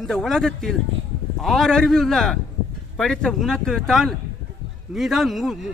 இந்த உலகத்தில் ஆறறிவு உள்ள படித்த உனக்கு தான் நீதான்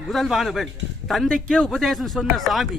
முதல்வானவன். தந்தைக்கே உபதேசம் சொன்ன சாமி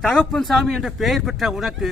தகப்பன் சாமி என்ற பெயர் பெற்ற உனக்கு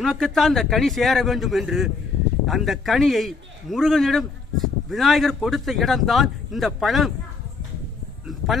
உனக்குத்தான் இந்த கனி சேர வேண்டும் என்று அந்த கனியை முருகனிடம் விநாயகர் கொடுத்த இடம்தான் இந்த பழம் பல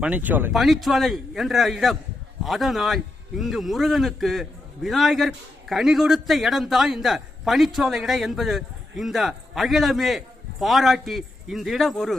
பனிச்சோலை. பனிச்சோலை என்ற இடம். அதனால் இங்கு முருகனுக்கு விநாயகர் கனி கொடுத்த இடம்தான் இந்த பனிச்சோலை இடம் என்பது இந்த அகிலமே பாராட்டி இந்த இடம் ஒரு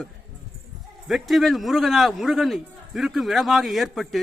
வெற்றிவேல் முருகனா முருகன் இருக்கும் இடமாக ஏற்பட்டு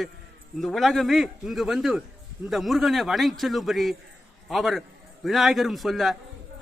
இந்த உலகமே இங்கு வந்து இந்த முருகனை வணங்கி செல்லும்படி அவர் விநாயகரும் சொல்ல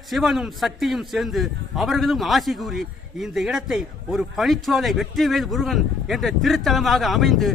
சிவனும் சக்தியும் சேர்ந்து அவர்களும் ஆசி கூறி இந்த இடத்தை ஒரு பனிச்சோலை வெற்றிவேல் முருகன் என்ற திருத்தலமாக அமைந்து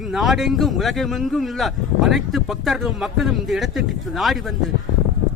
இந்நாடெங்கும் உலகமெங்கும் உள்ள அனைத்து பக்தர்களும் மக்களும் இந்த இடத்துக்கு நாடி வந்து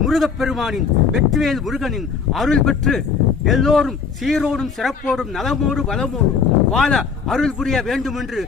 முருகப்பெருமானின் வெற்றிவேல் முருகனின் அருள் பெற்று எல்லோரும் சீரோடும் சிறப்போடும் நலமோடு வளமோடும் வாழ அருள் புரிய வேண்டுமென்று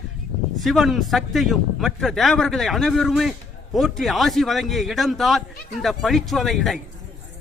சிவனும் சக்தியும் மற்ற தேவர்களை அனைவருமே போற்றி ஆசி வழங்கிய இடம்தான் இந்த பனிச்சோலை இடை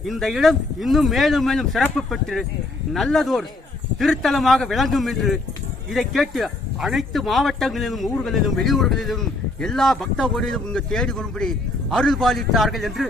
இந்த இடம் இன்னும் மேலும் மேலும் சிறப்பு பெற்று நல்லதோர் திருத்தலமாக விளங்கும் என்று இதை கேட்டு அனைத்து மாவட்டங்களிலும் ஊர்களிலும் வெளியூர்களிலும் எல்லா பக்த கோடியிலும் இங்கு தேடி வரும்படி அருள் பாலித்தார்கள் என்று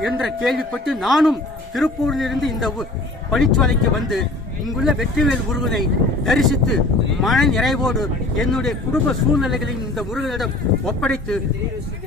என்ற கேள்விப்பட்டு நானும் திருப்பூரிலிருந்து இந்த ஊ- வந்து இங்குள்ள வெற்றிவேல் முருகனை தரிசித்து மன நிறைவோடு என்னுடைய குடும்ப சூழ்நிலைகளையும் இந்த முருகனிடம் ஒப்படைத்து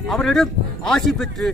அவரிடம் ஆசி பெற்று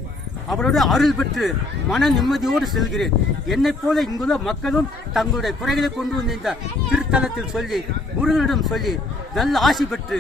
அவரோட அருள் பெற்று மன நிம்மதியோடு செல்கிறேன். என்னைப் போல இங்குள்ள மக்களும் தங்களுடைய குறைகளை கொண்டு வந்து இந்த திருத்தலத்தில் சொல்லி முருகனிடம் சொல்லி நல்ல ஆசி பெற்று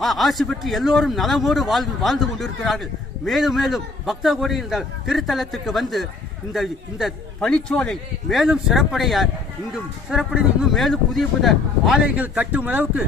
ஆ- ஆசி பெற்று எல்லோரும் நலமோடு வாழ்ந்து வாழ்ந்து கொண்டிருக்கிறார்கள். மேலும் மேலும் பக்த கோடி இந்த திருத்தலத்துக்கு வந்து இந்த இந்த பனிச்சோலை மேலும் சிறப்படைய இங்கும் சிறப்படைந்து இன்னும் மேலும் புதிய புதிய ஆலைகள் கட்டும் அளவுக்கு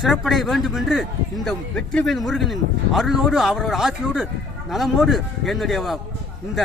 சிறப்படைய வேண்டும் என்று இந்த வெற்றிவேல் முருகனின் அருளோடு அவரோட ஆசையோடு நலமோடு என்னுடைய இந்த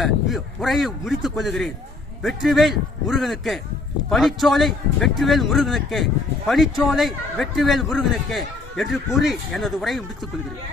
உரையை முடித்துக் கொள்கிறேன். வெற்றிவேல் முருகனுக்கு பனிச்சோலை வெற்றிவேல் முருகனுக்கு பனிச்சோலை வெற்றிவேல் முருகனுக்கு என்று கூறி எனது உரையை முடித்துக் கொள்கிறேன்.